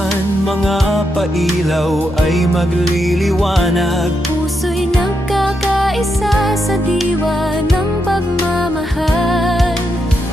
naman mga pailaw ay magliliwanag. Puso'y nagkakaisa sa diwa ng pagmamahal.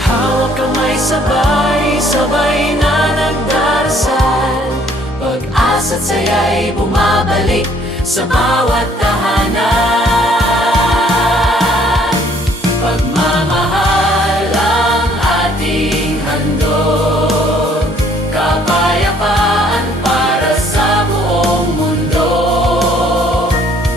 Hawak kamay sabay-sabay na nagdarasal. Pag-asa't saya'y bumabalik sa bawat tahanan.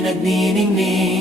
nagniningning.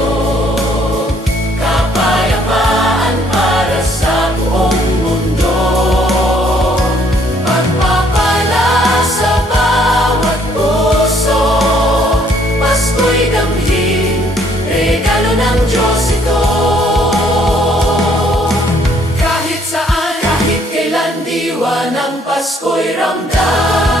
Pasko'y ramdam.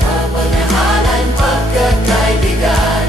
Kapagnahalan, pagkakaibigan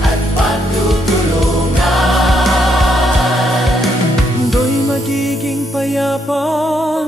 At pagtutulungan. Mundo'y magiging payapa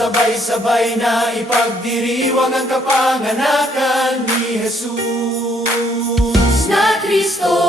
Sabay-sabay na ipagdiriwang ang kapanganakan ni Jesus na Kristo.